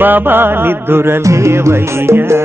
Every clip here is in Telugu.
బాబా నిద్దురలేవయ్యా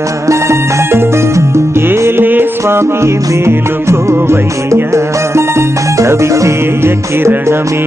ఏలే స్వామి మేలుకోవయ్యా. కవితేయ కిరణమే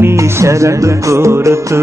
నీ శరణు కోరుతూ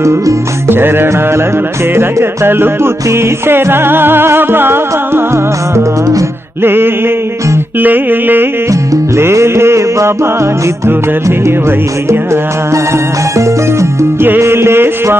శరణాలను చెరగ తలుపు తీసెరా బాబా. లేలే లేలే లేలే బాబా నిద్దురలేవయ్యా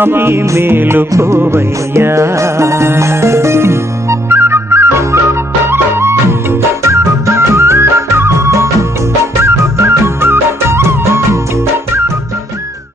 స్వామి మేలుకోవయ్యా